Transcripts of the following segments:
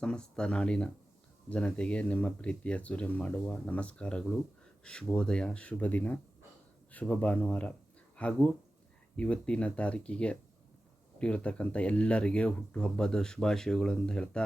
ಸಮಸ್ತ ನಾಡಿನ ಜನತೆಗೆ ನಿಮ್ಮ ಪ್ರೀತಿಯ ಸೂರ್ಯ ಮಾಡುವ ನಮಸ್ಕಾರಗಳು. ಶುಭೋದಯ, ಶುಭ ದಿನ, ಶುಭ ಭಾನುವಾರ. ಹಾಗೂ ಇವತ್ತಿನ ತಾರೀಕಿಗೆ ಹುಟ್ಟಿರ್ತಕ್ಕಂಥ ಎಲ್ಲರಿಗೆ ಹುಟ್ಟುಹಬ್ಬದ ಶುಭಾಶಯಗಳು ಅಂತ ಹೇಳ್ತಾ,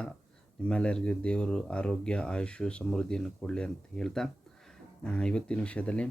ನಿಮ್ಮೆಲ್ಲರಿಗೂ ದೇವರು ಆರೋಗ್ಯ, ಆಯುಷ್ಯ, ಸಮೃದ್ಧಿಯನ್ನು ಕೊಡಲಿ ಅಂತ ಹೇಳ್ತಾ ಇವತ್ತಿನ ವಿಷಯದಲ್ಲಿ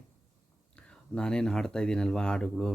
ನಾನೇನು ಹಾಡ್ತಾ ಇದ್ದೀನಲ್ವ, ಹಾಡುಗಳು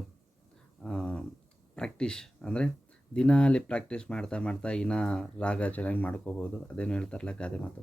ಪ್ರಾಕ್ಟೀಸ್ ಅಂದರೆ ದಿನಾಲಿ ಪ್ರಾಕ್ಟೀಸ್ ಮಾಡ್ತಾ ಮಾಡ್ತಾ ಇನ್ನೂ ರಾಗ ಚೆನ್ನಾಗಿ ಮಾಡ್ಕೋಬೋದು. ಅದೇನು ಹೇಳ್ತಾರಲ್ಲ ಗಾದೆ ಮಾತು.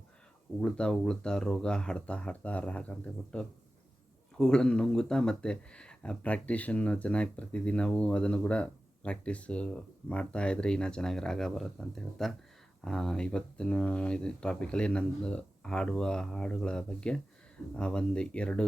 ಉಗುಳ್ತಾ ಉಗುಳ್ತಾ ರೋಗ ಹಾಡ್ತಾ ಹಾಡ್ತಾ ರಾಗ ಅಂತ ಹೇಳ್ಬಿಟ್ಟು ಹೂಗಳನ್ನು ನುಂಗುತ್ತಾ ಮತ್ತು ಪ್ರಾಕ್ಟೀಷನ್ನು ಚೆನ್ನಾಗಿ ಪ್ರತಿದಿನವೂ ಅದನ್ನು ಕೂಡ ಪ್ರಾಕ್ಟೀಸ್ ಮಾಡ್ತಾ ಇದ್ದರೆ ಇನ್ನೂ ಚೆನ್ನಾಗಿ ರಾಗ ಬರುತ್ತೆ ಅಂತ ಹೇಳ್ತಾ ಇವತ್ತಿನ ಇದು ಟಾಪಿಕಲ್ಲಿ ನಂದು ಹಾಡುವ ಹಾಡುಗಳ ಬಗ್ಗೆ ಒಂದು ಎರಡು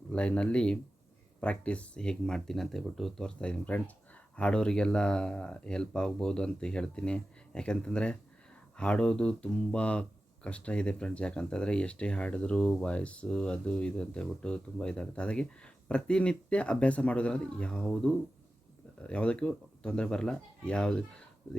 ಲೈನಲ್ಲಿ ಪ್ರಾಕ್ಟೀಸ್ ಹೇಗೆ ಮಾಡ್ತೀನಿ ಅಂತ ಹೇಳ್ಬಿಟ್ಟು ತೋರಿಸ್ತಾ ಇದ್ದೀನಿ ಫ್ರೆಂಡ್ಸ್ ಹಾಡೋರಿಗೆಲ್ಲ ಹೆಲ್ಪ್ ಆಗ್ಬೋದು ಅಂತ ಹೇಳ್ತೀನಿ. ಯಾಕಂತಂದರೆ ಹಾಡೋದು ತುಂಬ ಕಷ್ಟ ಇದೆ ಫ್ರೆಂಡ್ಸ್ ಯಾಕಂತಂದರೆ ಎಷ್ಟೇ ಹಾಡಿದ್ರೂ ವಾಯ್ಸು ಅದು ಇದು ಅಂತ ಹೇಳ್ಬಿಟ್ಟು ತುಂಬ ಇದಾಗುತ್ತೆ. ಹಾಗಾಗಿ ಪ್ರತಿನಿತ್ಯ ಅಭ್ಯಾಸ ಮಾಡೋದ್ರಲ್ಲಿ ಯಾವುದು, ಯಾವುದಕ್ಕೂ ತೊಂದರೆ ಬರಲ್ಲ. ಯಾವುದು,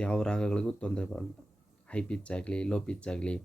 ಯಾವ ರಾಗಗಳಿಗೂ ತೊಂದರೆ ಬರಲ್ಲ. ಹೈ ಪಿಚ್ ಆಗಲಿ ಲೋ ಪಿಚ್ ಆಗಲಿ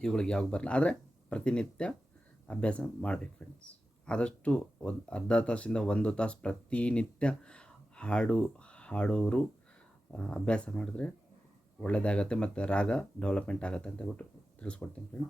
ಇವುಗಳಿಗೆ ಯಾವಾಗ ಬರಲ್ಲ. ಆದರೆ ಪ್ರತಿನಿತ್ಯ ಅಭ್ಯಾಸ ಮಾಡಬೇಕು ಫ್ರೆಂಡ್ಸ್ ಆದಷ್ಟು ಒಂದು ಅರ್ಧ ತಾಸಿಂದ ಒಂದು ತಾಸು ಪ್ರತಿನಿತ್ಯ ಹಾಡು ಹಾಡೋರು ಅಭ್ಯಾಸ ಮಾಡಿದ್ರೆ ಒಳ್ಳೆಯದಾಗತ್ತೆ ಮತ್ತು ರಾಗ ಡೆವಲಪ್ಮೆಂಟ್ ಆಗುತ್ತೆ ಅಂತ ಹೇಳ್ಬಿಟ್ಟು ತಿಳಿಸ್ಕೊಡ್ತೀನಿ ಫ್ರೆಂಡ್.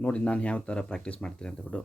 ನೋಡಿ ನಾನು ಯಾವ ಥರ ಪ್ರಾಕ್ಟೀಸ್ ಮಾಡ್ತೀನಿ ಅಂತ ಹೇಳ್ಬಿಟ್ಟು.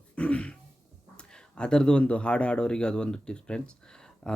ಅದರದ್ದು ಒಂದು ಹಾಡು ಹಾಡೋರಿಗೆ ಅದು ಒಂದು ಟಿಪ್ಸ್ ಫ್ರೆಂಡ್ಸ್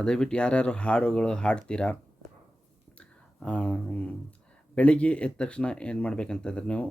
ದಯವಿಟ್ಟು ಯಾರ್ಯಾರು ಹಾಡುಗಳು ಹಾಡ್ತೀರಾ ಆ, ಬೆಳಿಗ್ಗೆ ಎದ್ದ ತಕ್ಷಣ ಏನು ಮಾಡಬೇಕಂತಂದ್ರೆ ನೀವು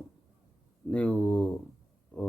ನೀವು ಆ,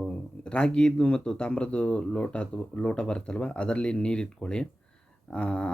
ರಾಗಿದು ಮತ್ತು ತಾಮ್ರದ್ದು ಲೋಟ ಅಥವಾ ಲೋಟ ಬರುತ್ತಲ್ವ ಅದರಲ್ಲಿ ನೀರು ಇಟ್ಕೊಳ್ಳಿ ಆ,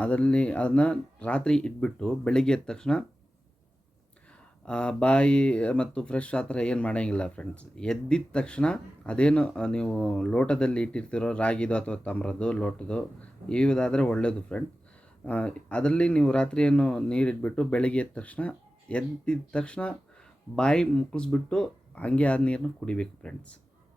ಅದರಲ್ಲಿ ಅದನ್ನ ರಾತ್ರಿ ಇಟ್ಬಿಟ್ಟು ಬೆಳಿಗ್ಗೆ ಎದ್ದ ತಕ್ಷಣ ಬಾಯಿ ಮತ್ತು ಫ್ರೆಶ್ ಆ ಥರ ಏನು ಮಾಡೋಂಗಿಲ್ಲ ಫ್ರೆಂಡ್ಸ್ ಎದ್ದಿದ ತಕ್ಷಣ ಅದೇನು ನೀವು ಲೋಟದಲ್ಲಿ ಇಟ್ಟಿರ್ತಿರೋ ರಾಗಿದು ಅಥವಾ ತಾಮ್ರದ್ದು ಲೋಟದ್ದು ಇವುದಾದರೆ ಒಳ್ಳೆಯದು ಫ್ರೆಂಡ್ಸ್ ಅದರಲ್ಲಿ ನೀವು ರಾತ್ರಿ ಏನು ನೀರಿಟ್ಬಿಟ್ಟು ಬೆಳಿಗ್ಗೆ ಎದ್ದ ತಕ್ಷಣ, ಎದ್ದಿದ ತಕ್ಷಣ ಬಾಯಿ ಮುಕ್ಕಿಸ್ಬಿಟ್ಟು ಹಂಗೆ ಆ ನೀರನ್ನ ಕುಡಿಬೇಕು ಫ್ರೆಂಡ್ಸ್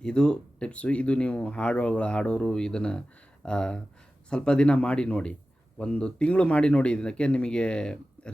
ಇದು ಟಿಪ್ಸು ಇದು ನೀವು ಹಾಡೋ ಹಾಡೋರು ಇದನ್ನು ಸ್ವಲ್ಪ ದಿನ ಮಾಡಿ ನೋಡಿ. ಒಂದು ತಿಂಗಳು ಮಾಡಿ ನೋಡಿ ಇದಕ್ಕೆ ನಿಮಗೆ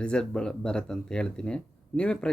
ರಿಸಲ್ಟ್ ಬ, ಬರತ್ತಂತ ಹೇಳ್ತೀನಿ. ನೀವೇ ಪ್ರ,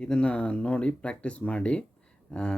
ಇದನ್ನು ನೋಡಿ ಪ್ರಾಕ್ಟೀಸ್ ಮಾಡಿ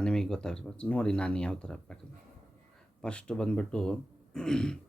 ನಿಮಗೆ ಗೊತ್ತಾಗುತ್ತೆ ನೋಡಿ ನಾನು ಯಾವ ಥರ ಪ್ರಾಕ್ಟೀಸ್ ಫಸ್ಟ್ ಬಂದ್ಬಿಟ್ಟು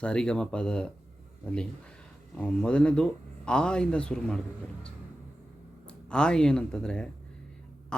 ಸರಿಗಮ ಪದದಲ್ಲಿ ಮೊದಲನೇದು ಆ ಇಂದ ಶುರು ಮಾಡಬೇಕು ಆ ಏನಂತಂದರೆ,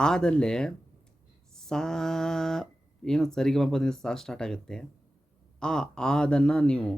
ಆದಲ್ಲೇ ಸಾ, ಏನು ಸರಿಗಮ ಪದದಿಂದ ಸಾ ಸ್ಟಾರ್ಟ್ ಆಗುತ್ತೆ. ಆ ಅದನ್ನು ನೀವು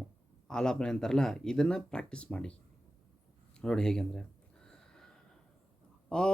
ಆಲಾಪನೆ ಅಂತಾರಲ್ಲ, ಇದನ್ನು ಪ್ರಾಕ್ಟೀಸ್ ಮಾಡಿ. ನೋಡಿ ಹೇಗೆ ಅಂದರೆ ಆ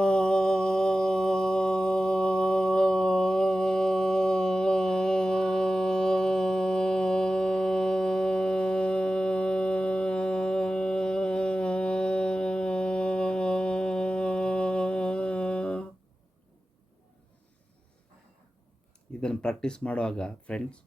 ಇದನ್ನು ಪ್ರಾಕ್ಟೀಸ್ ಮಾಡುವಾಗ ಫ್ರೆಂಡ್ಸ್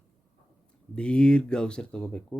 ದೀರ್ಘ ಉಸಿರು ತಗೋಬೇಕು.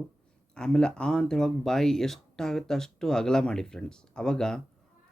ಆಮೇಲೆ ಆ ಅಂತ ಹೇಳುವಾಗ ಬಾಯಿ ಎಷ್ಟಾಗುತ್ತೆ ಅಷ್ಟು ಅಗಲ ಮಾಡಿ ಫ್ರೆಂಡ್ಸ್ ಆವಾಗ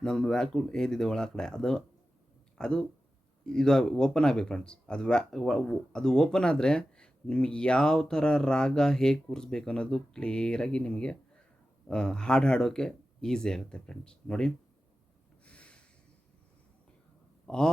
ನಮ್ಮ ವ್ಯಾಕ್ಯೂಮ್ ಏನಿದೆ ಒಳಗಡೆ ಅದು ಅದು ಇದು ಓಪನ್ ಆಗಬೇಕು ಫ್ರೆಂಡ್ಸ್ ಅದು ವ್ಯಾ ಅದು ಓಪನ್ ಆದರೆ ನಿಮಗೆ ಯಾವ ಥರ ರಾಗ ಹೇಗೆ ಕೂರಿಸ್ಬೇಕು ಅನ್ನೋದು ಕ್ಲಿಯರಾಗಿ ನಿಮಗೆ ಹಾಡು ಹಾಡೋಕ್ಕೆ ಈಸಿ ಆಗುತ್ತೆ ಫ್ರೆಂಡ್ಸ್ ನೋಡಿ. ಆ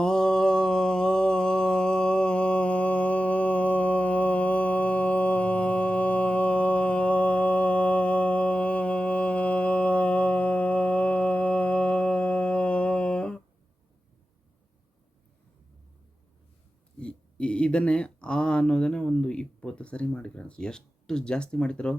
ಇದನ್ನೇ ಆ ಅನ್ನೋದನ್ನೇ ಒಂದು ಇಪ್ಪತ್ತು ಸರಿ ಮಾಡಿ ಫ್ರೆಂಡ್ಸ್ ಎಷ್ಟು ಜಾಸ್ತಿ ಮಾಡ್ತೀರೋ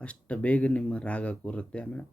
ಅಷ್ಟು ಬೇಗ ನಿಮ್ಮ ರಾಗ ಕೂರುತ್ತೆ. ಆಮೇಲೆ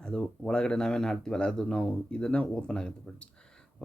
ಅದು ಒಳಗಡೆ ನಾವೇನು ಹಾಡ್ತೀವಲ್ಲ ಅದು ನಾವು ಇದನ್ನು ಓಪನ್ ಆಗುತ್ತೆ ಫ್ರೆಂಡ್ಸ್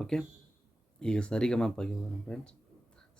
ಓಕೆ ಈಗ ಸರಿಗಮಪಗೆ ಹೋಗೋಣ ಫ್ರೆಂಡ್ಸ್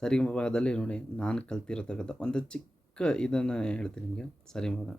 ಸರಿಗಮಪದಲ್ಲಿ ನೋಡಿ, ನಾನು ಕಲ್ತಿರತಕ್ಕಂಥ ಒಂದು ಚಿಕ್ಕ ಇದನ್ನು ಹೇಳ್ತೀನಿ ನಿಮಗೆ. ಸರಿಗಮ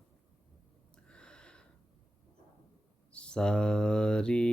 ಸರಿ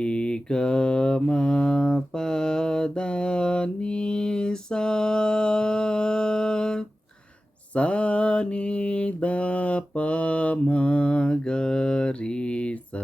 ಗ ಮ ಪದ ನೀ ಸಾ ಸ ನಿ ದ ಪ ಮ ಗ ರಿ ಸ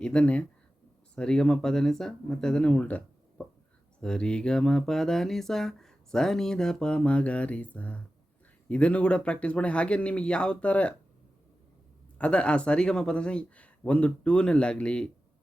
ಇದನ್ನೇ ಸರಿಗಮ ಪದ ನಿ ಸ ಮತ್ತು ಅದನ್ನೇ ಉಲ್ಟ. ಸರಿಗಮ ಪದ ನಿ ಸ ಸ ನಿ ದ ಪ ಮ ಗ ರಿ ಸ ಇದನ್ನು ಕೂಡ ಪ್ರಾಕ್ಟೀಸ್ ಮಾಡಿ. ಹಾಗೆ ನಿಮಗೆ ಯಾವ ಥರ ಅದ ಆ ಸರಿಗಮ ಪದ ಒಂದು ಟ್ಯೂನಲ್ಲಾಗಲಿ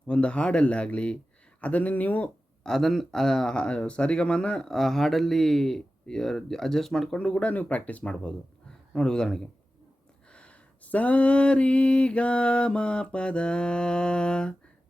ಒಂದು ಹಾಡಲ್ಲಾಗಲಿ, ಅದನ್ನು ನೀವು ಅದನ್ನು ಸರಿಗಮನ ಹಾಡಲ್ಲಿ ಅಡ್ಜಸ್ಟ್ ಮಾಡಿಕೊಂಡು ಕೂಡ ನೀವು ಪ್ರಾಕ್ಟೀಸ್ ಮಾಡ್ಬೋದು. ನೋಡಿ ಉದಾಹರಣೆಗೆ. ಸರಿ ಗ ಮ ಪದ,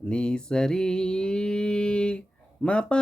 ನೀ ಸರಿ ಮ ಪ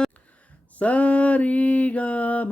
ಸರಿ ಗ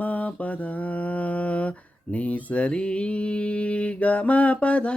ಮ ಪದ ನೀ ಸರಿ ಗ ಮ ಪದ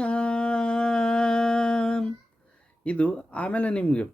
ಇದು ಆಮೇಲೆ ನಿಮಗೆ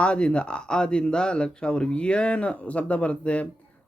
ಆದಿಂದ ಆದಿಂದ ಲಕ್ಷ ಅವ್ರಿಗೆ ಏನು ಶಬ್ದ ಬರುತ್ತೆ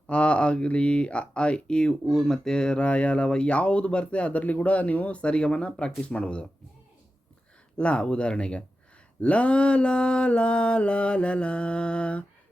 ಆ ಆಗಲಿ ಆ ಇ ಉ ಮತ್ತು ರಾಯ ಲವ ಯಾವುದು ಬರುತ್ತೆ ಅದರಲ್ಲಿ ಕೂಡ ನೀವು ಸರಿಗಮನ ಪ್ರಾಕ್ಟೀಸ್ ಮಾಡ್ಬೋದು ಲ ಉದಾಹರಣೆಗೆ ಲ ಲ ಲ ಲ ಲ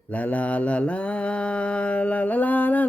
ಲ ಲ ಲ ಲ ಲ ಲ ಲ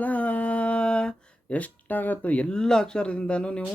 ಎಷ್ಟಾಗತ್ತೋ ಎಲ್ಲ ಅಕ್ಷರದಿಂದನೂ ನೀವು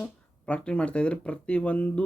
ಪ್ರಾಕ್ಟೀಸ್ ಮಾಡ್ತಾಯಿದ್ರೆ ಪ್ರತಿಯೊಂದು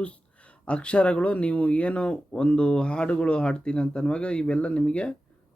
ಅಕ್ಷರಗಳು ನೀವು ಏನೋ ಒಂದು ಹಾಡುಗಳು ಹಾಡ್ತೀನಿ ಅಂತ ಅನ್ನುವಾಗ ಇವೆಲ್ಲ ನಿಮಗೆ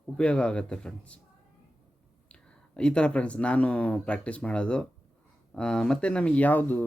ಉಪಯೋಗ ಆಗುತ್ತೆ ಫ್ರೆಂಡ್ಸ್ ಈ ಥರ ಫ್ರೆಂಡ್ಸ್ ನಾನು ಪ್ರಾಕ್ಟೀಸ್ ಮಾಡೋದು. ಮತ್ತು ನಮಗೆ ಯಾವುದು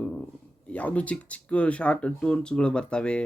ಯಾವುದು ಚಿಕ್ಕ ಚಿಕ್ಕ ಶಾರ್ಟ್ ಟೂನ್ಸ್ಗಳು ಬರ್ತವೆ,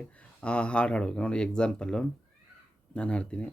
ಆ ಹಾಡು ಹಾಡೋದು ನೋಡಿ ಎಕ್ಸಾಂಪಲ್ಲು ನಾನು ಹಾಡ್ತೀನಿ.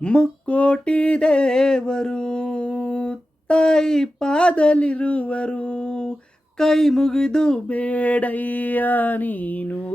ಮುಕ್ಕೋಟಿ ದೇವರು ಪಾದಲಿರುವರು. ಕೈ ಮುಗಿದು ಬೇಡಯ್ಯ ನೀನು.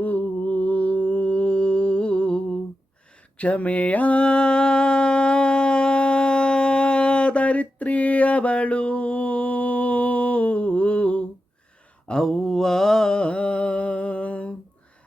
ಕ್ಷಮೆಯ ದರಿತ್ರಿಯವಳು ಅವ್ವ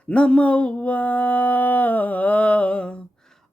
ನಮ್ಮವ್ವ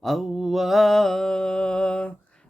ಅವ್ವ.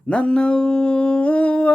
ನನ್ನವ್ವ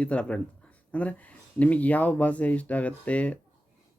ಈ ಥರ ಫ್ರೆಂಡ್ಸ್ ಅಂದರೆ ನಿಮಗೆ ಯಾವ ಭಾಷೆ ಇಷ್ಟ ಆಗುತ್ತೆ,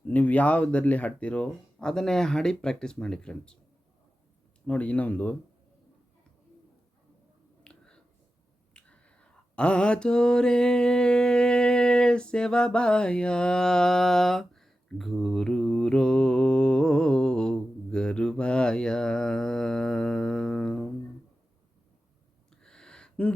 ನೀವು ಯಾವುದರಲ್ಲಿ ಹಾಡ್ತೀರೋ ಅದನ್ನೇ ಹಾಡಿ ಪ್ರಾಕ್ಟೀಸ್ ಮಾಡಿ ಫ್ರೆಂಡ್ಸ್ ನೋಡಿ ಇನ್ನೊಂದು. ಆತೋರೆ ಸೇವಾಬಾಯ ಗುರುರೋ ಗರುಬಾಯ.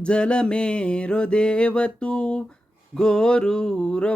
ಜಲ ಮೇರೋ ದೇವತು ಗೋರೂರಭಾಯತು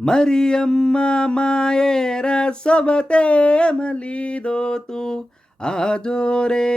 ಮರಿಯಮ್ಮ ಮಾಯೇರ ಸೊಬತೆ ಮಲಿದೋತು ಆಜೋರೆ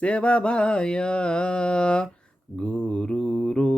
ಸೇವಭಾಯ ಗುರೂರೋ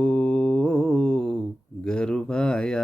ಗರುಭಾಯ.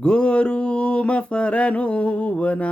ಗೋರು ಮಫರನೂವನ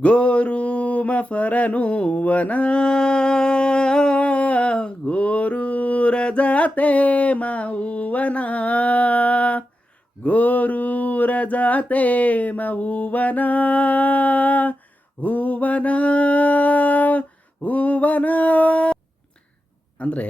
ಗೋರು ಮಫರನೂವನ ಗೋರೂರ ಜಾತೆ ಮೌವನ ಗೋರೂರ ಜಾತೆ ಮೌವನ ಹೂವನ ಹೂವನ. ಅಂದರೆ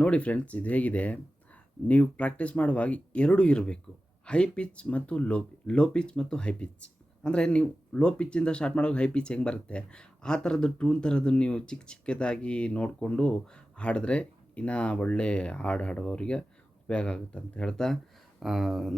ನೋಡಿ ಫ್ರೆಂಡ್ಸ್ ಇದು ಹೇಗಿದೆ. ನೀವು ಪ್ರಾಕ್ಟೀಸ್ ಮಾಡುವಾಗ ಎರಡೂ ಇರಬೇಕು. ಹೈ ಪಿಚ್ ಮತ್ತು ಲೋ ಲೋ ಪಿಚ್ ಮತ್ತು ಹೈ ಪಿಚ್ ಅಂದರೆ ನೀವು ಲೋ ಪಿಚ್ಚಿಂದ ಸ್ಟಾರ್ಟ್ ಮಾಡೋ ಹೈ ಪಿಚ್ ಹೆಂಗೆ ಬರುತ್ತೆ? ಆ ಥರದ್ದು ಟೂನ್ ಥರದ್ದು ನೀವು ಚಿಕ್ಕ ಚಿಕ್ಕದಾಗಿ ನೋಡಿಕೊಂಡು ಹಾಡಿದ್ರೆ ಇನ್ನೂ ಒಳ್ಳೆ ಹಾಡು ಹಾಡೋರಿಗೆ ಉಪಯೋಗ ಆಗುತ್ತೆ ಅಂತ ಹೇಳ್ತಾ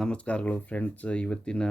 ನಮಸ್ಕಾರಗಳು ಫ್ರೆಂಡ್ಸ್ ಇವತ್ತಿನ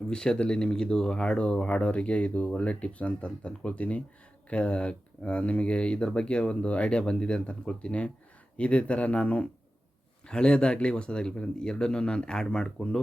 ವಿಷಯದಲ್ಲಿ ನಿಮಗಿದು ಹಾಡು, ಹಾಡೋರಿಗೆ ಇದು ಒಳ್ಳೆ ಟಿಪ್ಸ್ ಅಂತ ಅಂತ ಅಂದ್ಕೊಳ್ತೀನಿ ಕ ನಿಮಗೆ ಇದರ ಬಗ್ಗೆ ಒಂದು ಐಡಿಯಾ ಬಂದಿದೆ ಅಂತ ಅಂದ್ಕೊಳ್ತೀನಿ ಇದೇ ಥರ ನಾನು ಹಳೆಯದಾಗಲಿ ಹೊಸದಾಗಲಿ ಎರಡನ್ನೂ ನಾನು ಆ್ಯಡ್ ಮಾಡಿಕೊಂಡು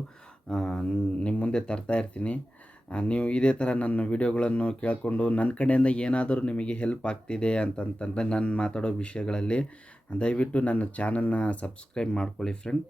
ನಿಮ್ಮ ಮುಂದೆ ತರ್ತಾ ಇರ್ತೀನಿ. ನೀವು ಇದೇ ಥರ ನನ್ನ ವಿಡಿಯೋಗಳನ್ನು ಕೇಳಿಕೊಂಡು ನನ್ನ ಕಡೆಯಿಂದ ಏನಾದರೂ ನಿಮಗೆ ಹೆಲ್ಪ್ ಆಗ್ತಿದೆ ಅಂತಂತಂದರೆ ನಾನು ಮಾತಾಡೋ ವಿಷಯಗಳಲ್ಲಿ, ದಯವಿಟ್ಟು ನನ್ನ ಚಾನಲ್ನ ಸಬ್ಸ್ಕ್ರೈಬ್ ಮಾಡ್ಕೊಳ್ಳಿ ಫ್ರೆಂಡ್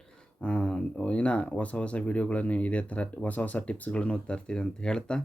ಇನ್ನು ಹೊಸ ಹೊಸ ವಿಡಿಯೋಗಳನ್ನು ಇದೇ ಥರ ಹೊಸ ಹೊಸ ಟಿಪ್ಸ್ಗಳನ್ನು ತರ್ತೀನಿ ಅಂತ ಹೇಳ್ತಾ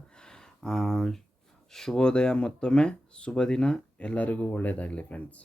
ಶುಭೋದಯ ಮತ್ತೊಮ್ಮೆ ಶುಭ ದಿನ ಎಲ್ಲರಿಗೂ ಒಳ್ಳೆಯದಾಗಲಿ ಫ್ರೆಂಡ್ಸ್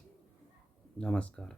ನಮಸ್ಕಾರ.